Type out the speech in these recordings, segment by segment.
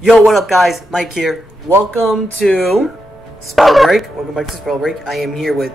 Yo, what up, guys? Mike here. Welcome to Spellbreak. Welcome back to Spellbreak. I am here with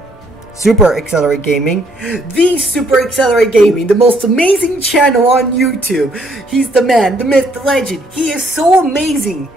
Super Accelerate Gaming, the Super Accelerate Gaming, the most amazing channel on YouTube. He's the man, the myth, the legend. He is so amazing.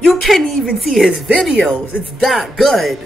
You can't even see his videos. It's that good.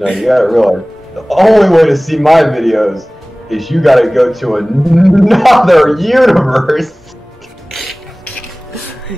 No, you gotta realize the only way to see my videos is you gotta go to another universe.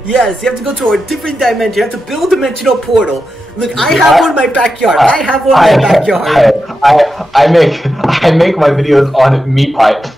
Yes, you have to go to a different dimension. You have to build a dimensional portal. Look, I have one in my backyard. I have one in my backyard. I, I, I make I make my videos on MeatPipe.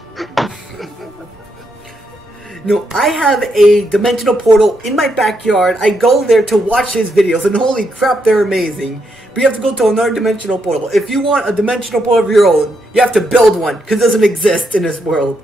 No, I have a dimensional portal in my backyard. I go there to watch his videos, and holy crap, they're amazing. But you have to go to another dimensional portal. If you want a dimensional portal of your own, you have to build one, because it doesn't exist in this world.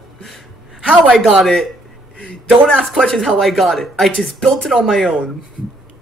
How I got it, don't ask questions how I got it. I just built it on my own.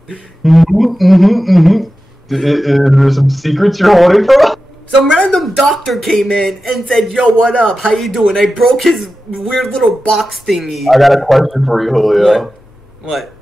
Mm-hmm, mm-hmm, mm-hmm. There's some secrets you're holding from us? Some random doctor came in and said, "Yo, what up? How you doing?" I broke his weird little box thingy. I got a question for you, Julio. What? What?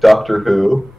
Doctor Who.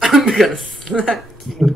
I'm gonna slap you.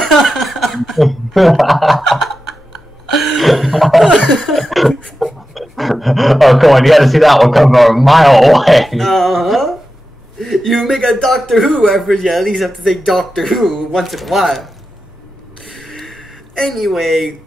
oh, come on, you gotta see that one come from a mile away. Uh huh. You make a Doctor Who reference, you at least have to say Doctor Who once in a while. Anyway,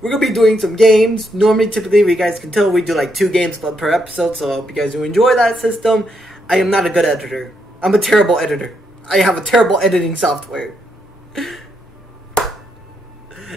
we're gonna be doing some games. Normally, typically, we guys can tell we do like two games per episode. So, I hope you guys do enjoy that system. I am not a good editor. I'm a terrible editor. I have a terrible editing software.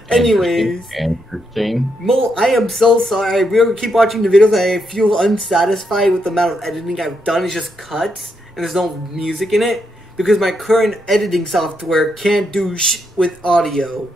Anyways, Interesting. Mo, I am so sorry. We really keep watching the videos and I feel unsatisfied with the amount of editing I've done. It's just cuts and there's no music in it because my current editing software can't do sh with audio.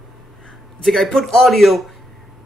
It's like I put audio,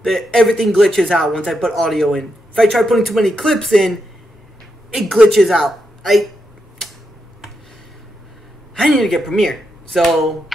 that everything glitches out once I put audio in. If I try putting too many clips in, it glitches out. I I need to get Premiere. So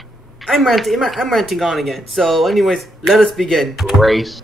I'm ranting. I'm ranting on again. So, anyways, let us begin. Race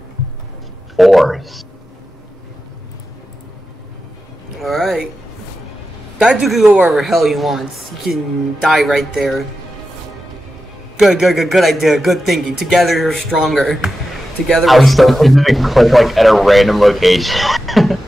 Force. All right. That dude can go wherever hell he wants. He can die right there. Good, good, good, good idea. Good thinking. Together you're stronger. Together I we're was so to click like at a random location.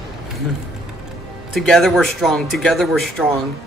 Together we're strong. Together we're strong.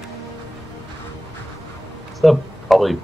so probably.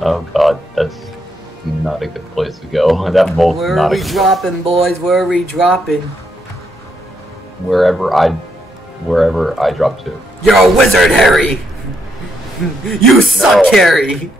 Oh god, that's not a good place to go. That bolt's Where are not a we dropping, boys? Where are we dropping? wherever I, wherever I drop to. You're a wizard, Harry. you suck, No. Harry.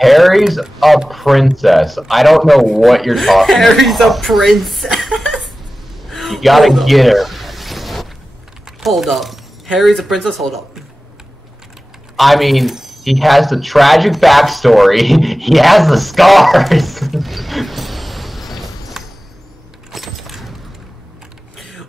Harry's a princess. I don't know what you're talking Harry's a princess. You gotta Hold up. get her. Hold up. Harry's a princess. Hold up. I mean, he has the tragic backstory. He has the scars.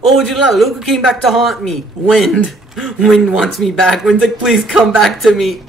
Oh, would you know, Luca came back to haunt me. Wind. Wind wants me back. Wind's like, please come back to me.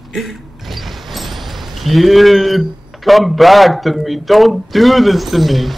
Kid, come back to me. Don't do this to me.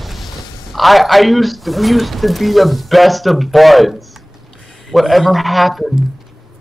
I I used to, we used to be the best of buds. Whatever happened?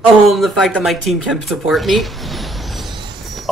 Oh, the fact that my team can't support me.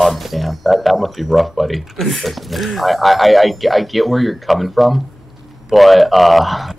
Oh damn, that that must be rough, buddy. Listen, I, I, I, I, get- where you're coming from, but uh,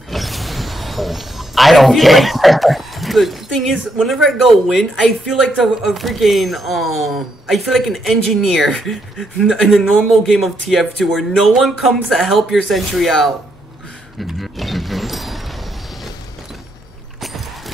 I don't I care. The thing is, whenever I go win, I feel like the a freaking um, I feel like an engineer in a normal game of TF2 where no one comes to help your sentry out.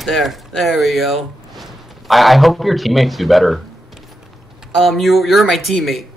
There, there we go. I, I hope your teammates do better. Um, you you're my teammate.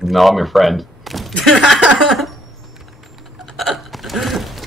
No, I'm your friend.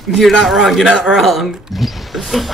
You're not wrong. You're not wrong.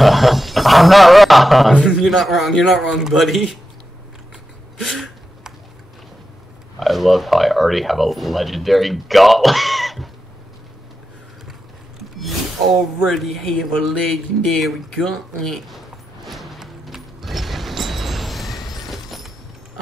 I'm not wrong. You're not wrong. You're not wrong, buddy. I love how I already have a legendary gauntlet. You already have a legendary gauntlet.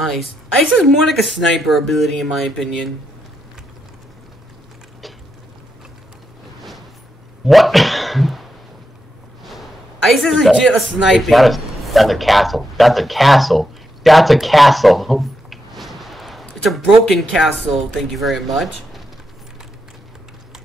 Ice. Ice is more like a sniper ability, in my opinion. What? Ice is that- legit a Is sniping. that a- that's a castle. That's a castle. That's a castle. It's a broken castle. Thank you very much.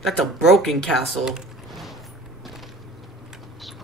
That's a broken castle.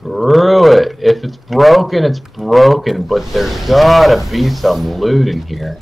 Screw it. If it's broken, it's broken. But there's gotta be some loot in here.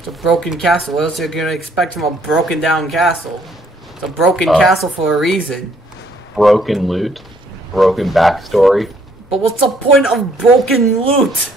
It's a broken castle. What else are you gonna expect from a broken down castle? It's a broken Uh. castle for a reason. Broken loot. Broken backstory. But what's the point of broken loot?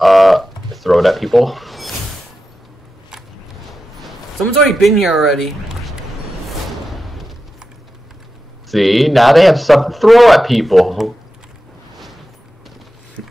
Uh, throw it at people. Someone's already been here already. See, now they have stuff to throw at people.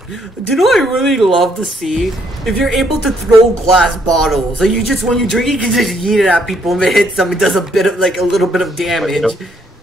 Do you know what I really love to see? If you're able to throw glass bottles, like you just when you drink, you can just yeet it at people, and if it hits them, it does a bit of like a little bit of damage.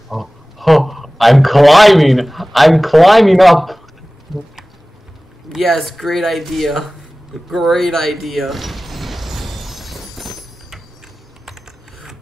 Oh, oh, I'm climbing. I'm climbing up. Yes, great idea. Great idea.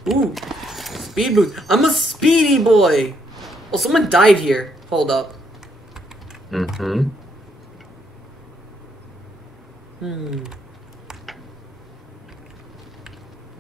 Ooh, speed boost. I'm a speedy boy. Oh, someone died here. Hold up. Mm-hmm. Hmm.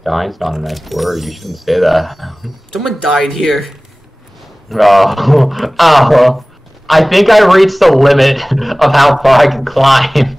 Dying's not a nice word. You shouldn't say that. Someone died here. Oh, oh. I think I reached the limit of how far I can climb.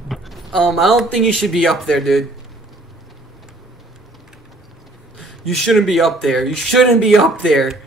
Um, I don't think you should be up there, dude. You shouldn't be up there. You shouldn't be up there.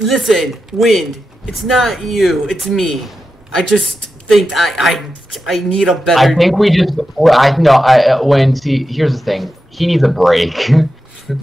Listen, Wind, it's not you, it's me. I just think I I I need a better I think we just. I no. I uh, when see. Here's the thing. He needs a break.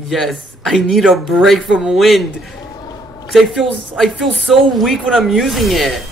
Yes, I need a break from wind. Cause I feel I feel so weak when I'm using it.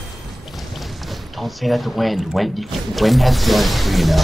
Don't say that to Wind. Wind, Wind has feelings too. You know.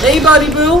Hey, buddy boo.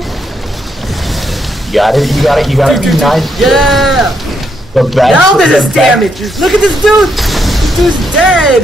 You gotta. You gotta. You gotta be nice. Yeah. The best. Now this is damage. Look at this dude. This dude's dead.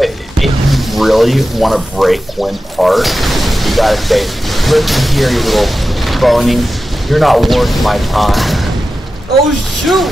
If you really want to break Wind's heart, you gotta say, "Listen here, you little phony. You're not worth my time." Oh shoot.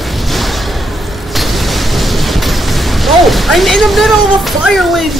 Oh, I'm in the middle of a fire wind.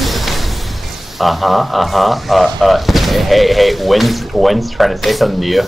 Uh huh. Uh huh. Uh uh. Hey hey. Wind's Wind's trying to say something to you.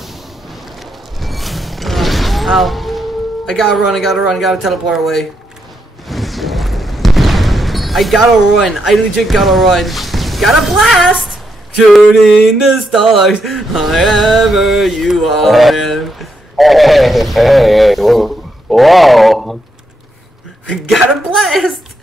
Ow. I gotta run, I gotta run, I gotta teleport away. I gotta run, I legit gotta run. Gotta blast! Shooting the stars, wherever you are. Hey hey hey. hey. Whoa. Whoa. gotta blast!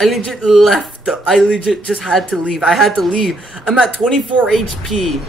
I legit left. I legit just had to leave. I had to leave. I'm at 24 HP.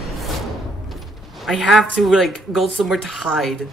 I have to like go somewhere to hide.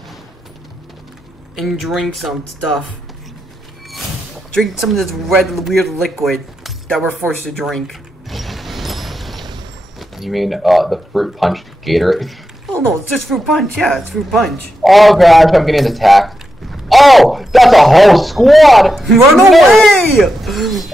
And drink some stuff. Drink some of this red weird liquid that we're forced to drink. You mean uh the fruit punch Gatorade? Oh no, it's just fruit punch. Yeah, it's fruit punch. Oh gosh, I'm getting attacked. Oh, that's a whole squad! Run No! away!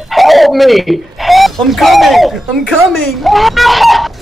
Help me! Help I'm coming! I'm coming! I'm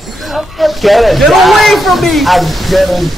Get die. away from me! I'm gonna.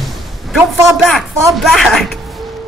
Go fall back! Fall back!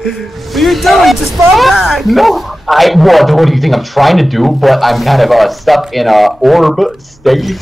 What are you doing? Just fall back! No! I. What, what do you think I'm trying to do? But I'm kind of uh, stuck in a orb state.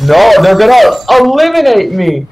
No, they're gonna eliminate me!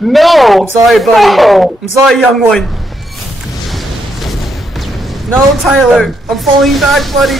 No! I'm sorry, buddy. No! I'm sorry, young one. No, Tyler. I'm falling back, buddy.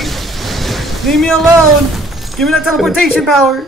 Leave me alone. Give me that teleportation power.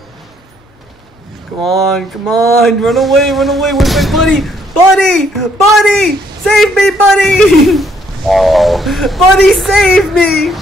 Come on, come on. Run away, run away. Where's my buddy? Buddy! Buddy! Save me, buddy! Oh. Buddy, save me!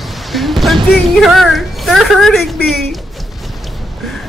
I'm being hurt. They're hurting me.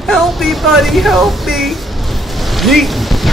Help me, buddy. Help me. Yeet.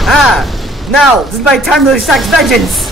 Ah! Now, this is my time to exact vengeance!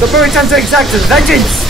The very time to exact vengeance!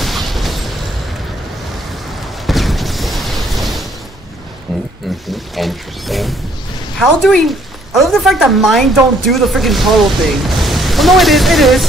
Mm-hmm. Interesting. How do we... I love the fact that mine don't do the freaking puddle thing. Oh no, it is, it is!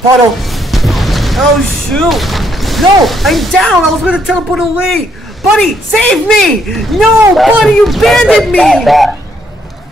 Puddle. Oh shoot! No, I'm down! I was gonna teleport away! Buddy, save me! No, buddy, you that- abandoned me! That, that,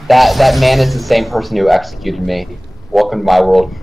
that, that man is the same person who executed me. Welcome to my world.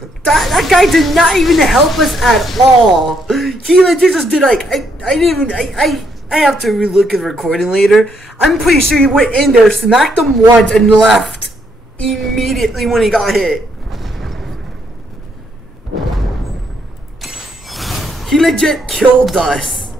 That, that guy did not even help us at all. He legit just did like I I didn't even I I, I have to relook at the recording later. I'm pretty sure he went in there, smacked him once, and left immediately when he got hit. He legit killed us.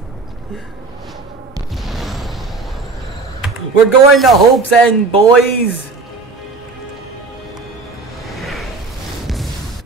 We're going to Hope's End, boys.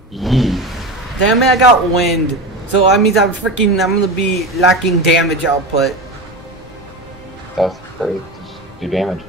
Yee. Damn it, I got wind. So that means I'm freaking, I'm gonna be lacking damage output. That's great. Just do damage.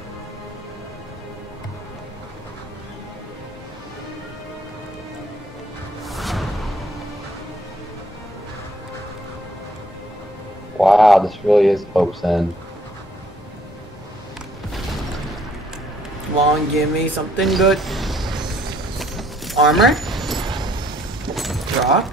Wow, this really is Hope's End. Come on, give me something good. Armor? Rock?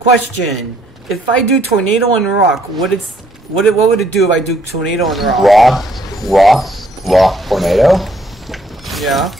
Question. If I do tornado and rock, what it's what it, what would it do if I do tornado and rock? Rock, rocks, rock tornado. Yeah.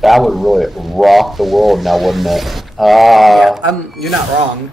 That would really rock the world now, wouldn't it? Ah, Um, you're not wrong.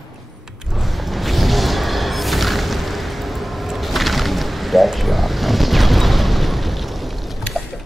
that shot.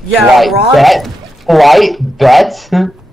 Yeah, rock. bet. Light bet.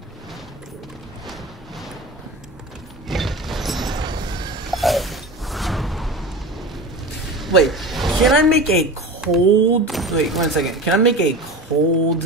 Wait, can I make a cold? Wait, one second. Can I make a cold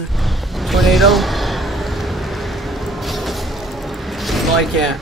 tornado? No, I can't.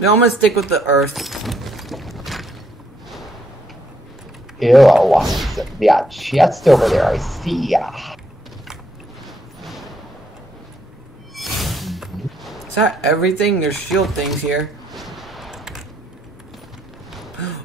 No, I'm gonna stick with the earth. Ew, yeah, chest over there. I see ya. Is that everything? There's shield things here.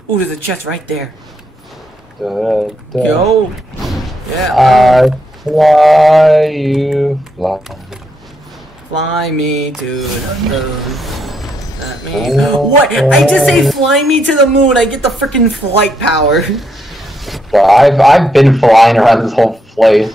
Ooh, there's a chest right there. Da, da. Yo. Yeah. I fly, you fly. Fly me to the moon. That means what? I just say fly me to the moon. I get the freaking flight power. Well, I've I've been flying around this whole place.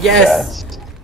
Yes. Yes,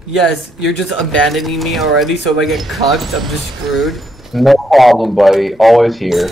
you're just abandoning me already, so if I get cucked, I'm just screwed. No problem, buddy. Always here.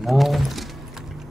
No.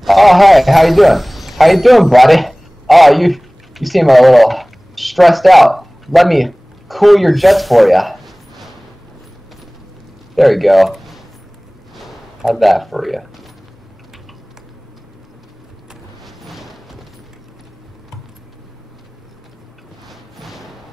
Oh, hey, how you doing? How you doing, buddy? Oh, you you seem a little stressed out. Let me cool your jets for you. There you go. How'd that for you?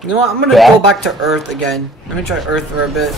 You know what? I'm gonna Yeah. go back to Earth again. Let me try Earth for a bit.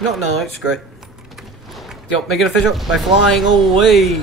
No, no, it's great. Yo, make it official by flying away.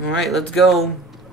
Alright, let's go.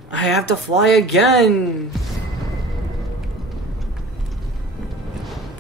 I have to fly again.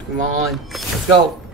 Come on, let's go.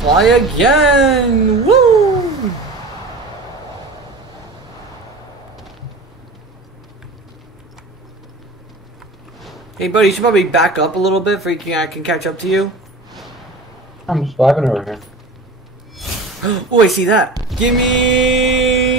Fly again! Woo! Hey, buddy, you should probably back up a little bit for you can, I can catch up to you. I'm just vibing over here. Oh, I see that. Gimme!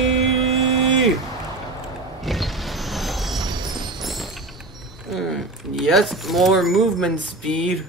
Hmm, yes, more movement speed.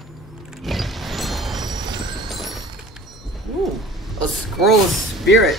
A scroll of spirit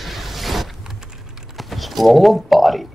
Scroll of body.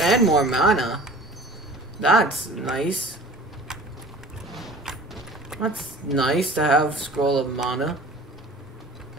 and more mana. That's nice. That's nice to have scroll of mana.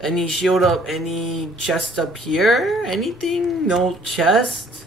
Any shield up, any chest up here? Anything? No chest?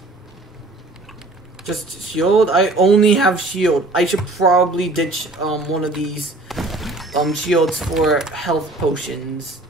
Just shield? I only have shield. I should probably ditch um one of these um shields for health potions.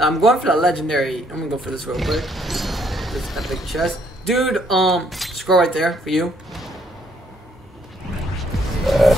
I'm going for that legendary. I'm gonna go for this real quick. This epic chest. Dude, um, scroll right there for you. Uh,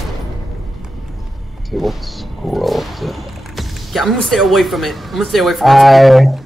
what scroll is it? Yeah, I'm gonna stay away from it. I'm gonna stay away from it. I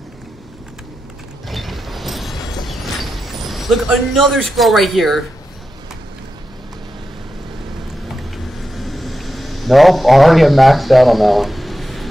Look, another scroll right here. nope, already maxed out on that one.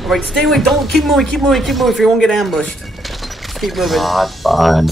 Alright, stay away. Don't keep moving, keep moving, keep moving if you won't get ambushed. Just keep moving. It's fine.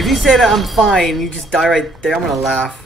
If you say that I'm fine, you just die right there, I'm gonna laugh.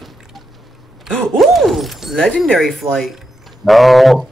Ooh! Legendary flight. No,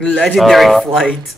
Legendary Uh. flight.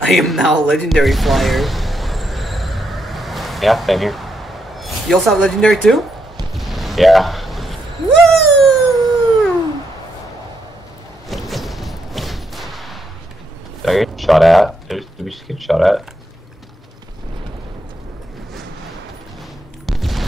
I am now a legendary flyer. yeah, same here. You also have legendary too? Yeah. Woo! Did I get shot at? Did, we just get shot at?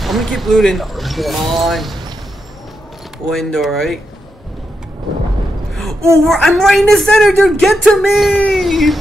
I'm gonna keep looting. Come on. Window, right? Oh, we're, I'm right in the center, dude. Get to me.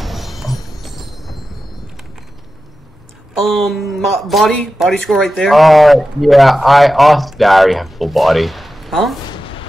Um, body, body score right there. Uh, yeah, I also, I already have full body. huh?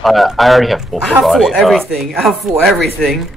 Uh, I already have full, body. I have body. full Uh, everything. I have full everything.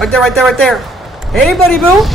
Right there, right there, right there. Hey, buddy boo.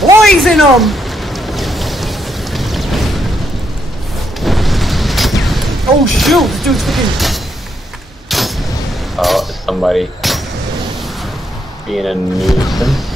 Poison him. Oh shoot, this dude's freaking. oh, is somebody being a nuisance.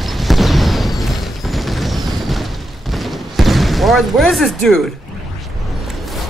Where, where is this dude?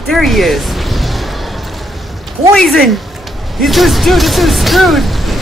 There he is. Poison. He's too dude. This dude's screwed.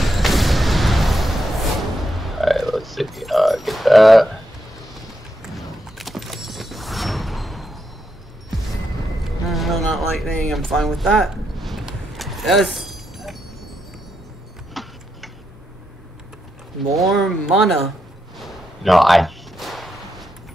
Uh, No, not lightning. I'm fine with that. Yes. More mana. No, I.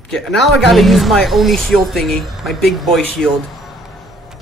Okay, now I gotta use my only shield thingy. My big boy shield.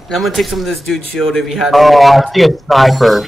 And I'm gonna take some of this dude's shield if he had Oh. I see a sniper.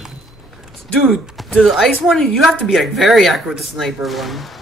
Dude, the ice one, you have to be like very accurate with the sniper one.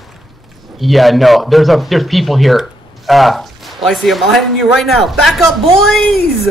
Yeah, no, there's a there's people here. Uh, Oh, I see him. I'm heading you right now. Back up, boys!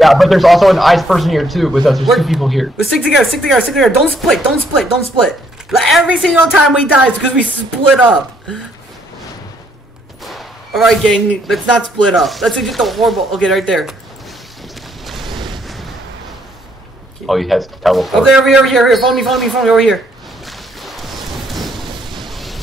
yeah, but there's also an ice person here too with us. There's Where- two people here. Let's stick together, stick together, stick together. Don't split, don't split, don't split. Like, every single time we die, it's because we split up. Alright, gang, let's not split up. Let's just a horrible. Okay, right there. Oh, he has teleport. Over there, over here, over here, here. Follow me, follow me, follow me, over here.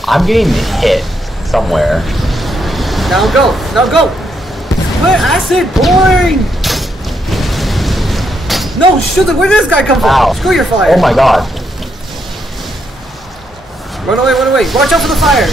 I'm getting hit somewhere. Now go, now go. Split acid, boring. No, shoot, where did this guy come from? Ow. Screw your fire. Oh my god. Run away, run away. Watch out for the fire.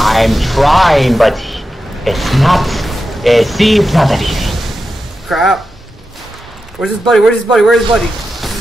I'm trying, but it's not. Uh, see, it's not that easy. Crap. Where's his buddy? Where's his buddy? Where's his buddy?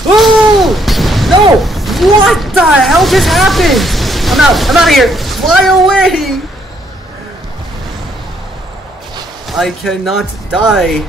Oh! No! What the hell just happened? I'm out. I'm out of here. Fly away! I cannot die.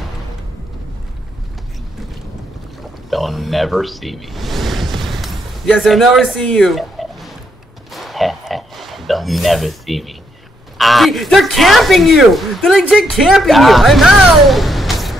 They'll never see me. Yes, I'll never see you. They'll never see me. Ah, Hey, They're camping you! They're legit camping you! Ah. I'm out!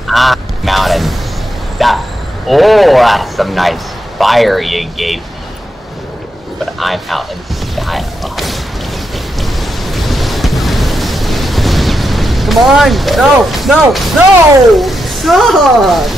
ah, mountain. That. Oh, that's some nice fire you gave me. But I'm out in Come on! No! No! No! Stop!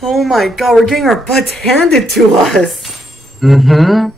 Oh my god, we're getting our butts handed to us! Mm-hmm.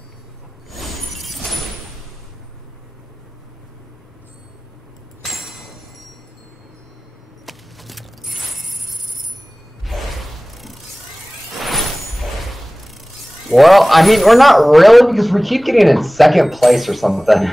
Well, I mean, we're not really because we keep getting in second place or something.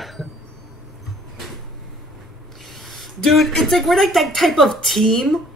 Dude, it's like we're like that type of team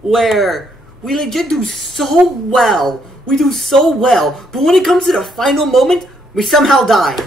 where we legit do so well. We do so well, but when it comes to the final moment, we somehow die.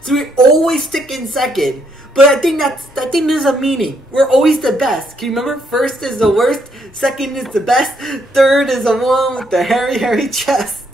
So we always stick in second. But I think that's I think there's a meaning. We're always the best. Can you remember? First is the worst, second is the best, third is the one with the hairy, hairy chest.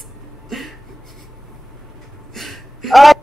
Uh,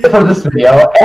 for this video,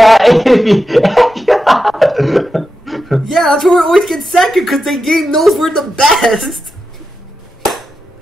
yeah, that's why we always get second because the game knows we're the best.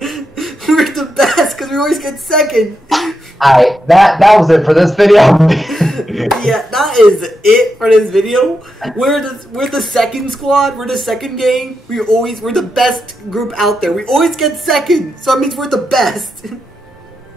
we're the best because we always get second. Alright, that that was it for this video. yeah, that is it for this video. We're the we're the second squad. We're the second gang. We always we're the best group out there. We always get second, so that means we're the best.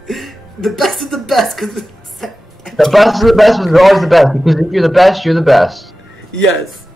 the best of the best because the best of the best is always the best because if you're the best, you're the best. Yes.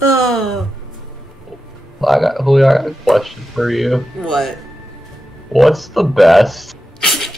Oh. I got Julio. I got a question for you. What? What's the best?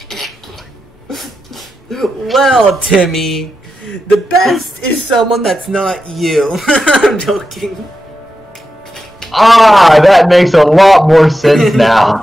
well, Timmy, the best is someone that's not you. I'm joking. Ah, that makes a lot more sense now.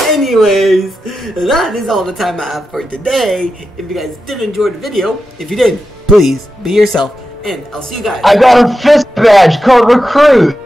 Anyways, that is all the time I have for today. If you guys did enjoy the video, if you did, please be yourself, and I'll see you guys. I got a fist badge called Recruit.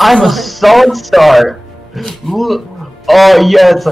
I'm a solid start. Oh yes,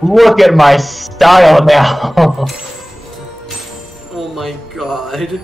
look at my style now. oh my god.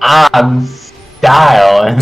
I'm styling.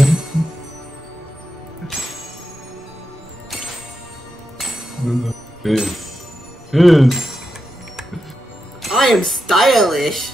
I am stylish.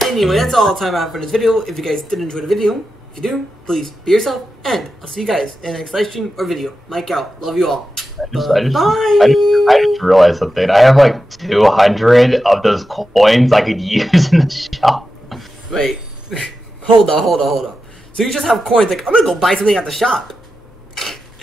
Anyway, that's all the time I have for this video. If you guys did enjoy the video, if you do, please be yourself, and I'll see you guys in the next live stream or video. Mike out. Love you all. I just, I, just, I, just, I just realized something. I have like 200 of those coins I could use in the shop. Wait. hold on, hold on, hold on. So you just have coins like, I'm gonna go buy something at the shop.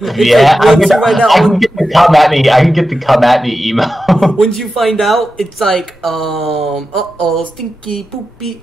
yeah, I, can, out, I can get to come at me. I can get the come at me email. once you find out, it's like, um, uh oh, stinky poopy.